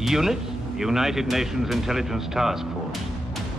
Unit? United Nations Intelligence Task Force.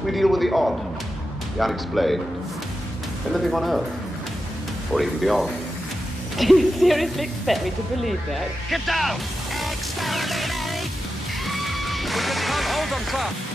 We deal with the odd, the unexplained, anything on Earth, or even beyond. Do you seriously expect me to believe that? Get down! We just can't hold them, sir.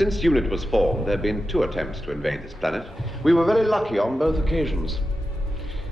Since UNIT was formed, there have been two attempts to invade this planet. We were very lucky on both occasions.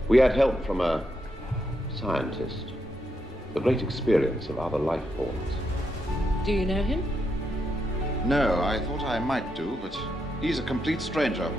We had help from a scientist, the great experience of other life forms. Do you know him? No, I thought I might do, but he's a complete stranger.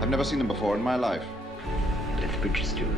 I've never seen him before in my life. Lethbridge Stewart.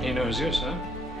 He knows you, sir.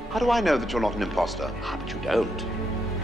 How do I know that you're not an imposter? Ah, but you don't.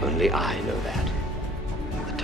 Only I know that.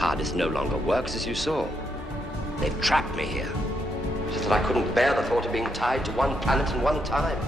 The TARDIS no longer works, as you saw. They've trapped me here. Just that I couldn't bear the thought of being tied to one planet and one time.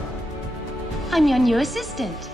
I'm your new assistant,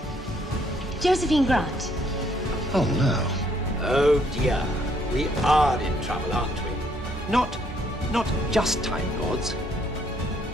Josephine Grant. Oh, no. Oh, dear. We are in trouble, aren't we? Not, not just Time Lords.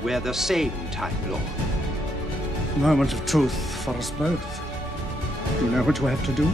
We're the same Time Lord. A moment of truth for us both. You know what you have to do?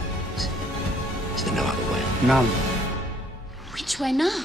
Is there no other way? None. Which way now?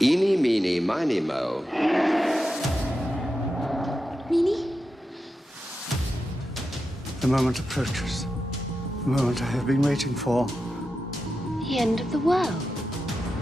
Eeny, meeny, miny, mo. Mini? The moment approaches. The moment I have been waiting for. The end of the world.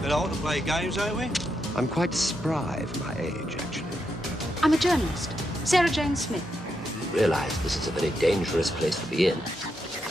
But I want to play games, ain't we? I'm quite spry for my age, actually. I'm a journalist, Sarah Jane Smith. You realize this is a very dangerous place to be in.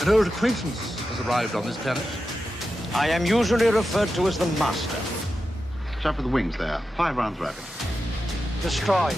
An old acquaintance has arrived on this planet. I am usually referred to as the Master. Chap with the wings there. Five rounds rapid. Destroy.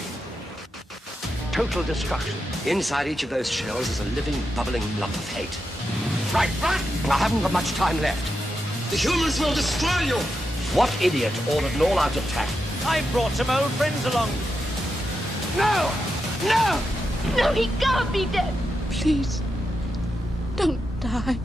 Total destruction. Inside each of those shells is a living, bubbling lump of hate. Right, right! I haven't got much time left. The humans will destroy you! What idiot ordered an all-out attack? I brought some old friends along. No! No! No, he can't be dead. Please, don't die.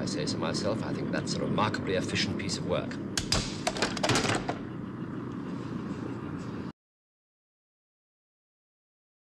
I say so myself, I think that's a remarkably efficient piece of work.